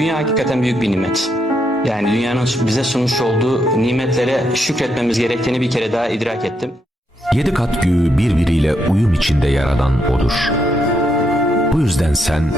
Dünya hakikaten büyük bir nimet. Yani dünyanın bize sunmuş olduğu nimetlere şükretmemiz gerektiğini bir kere daha idrak ettim. Yedi kat göğü birbiriyle uyum içinde yaradan O'dur. Bu yüzden sen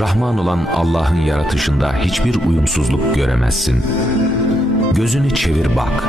Rahman olan Allah'ın yaratışında hiçbir uyumsuzluk göremezsin. Gözünü çevir bak.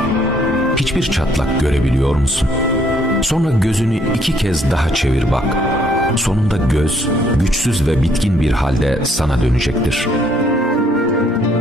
Hiçbir çatlak görebiliyor musun? Sonra gözünü iki kez daha çevir bak. Sonunda göz güçsüz ve bitkin bir halde sana dönecektir.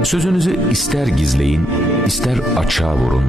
Sözünüzü ister gizleyin, ister açığa vurun.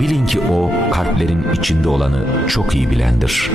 Bilin ki o kalplerin içinde olanı çok iyi bilendir.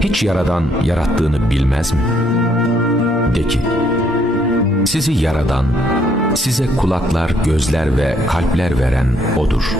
Hiç yaradan yarattığını bilmez mi? De ki, sizi yaradan, size kulaklar, gözler ve kalpler veren O'dur.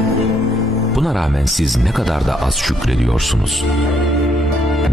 Buna rağmen siz ne kadar da az şükrediyorsunuz.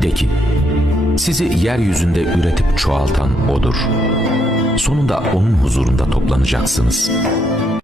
De ki, sizi yeryüzünde üretip çoğaltan O'dur. Sonunda O'nun huzurunda toplanacaksınız.